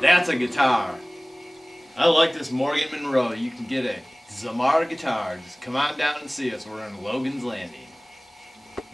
That's a guitar. I like this Morgan Monroe. You can get a Zamar guitar. Just come on down and see us. We're in Logan's Landing.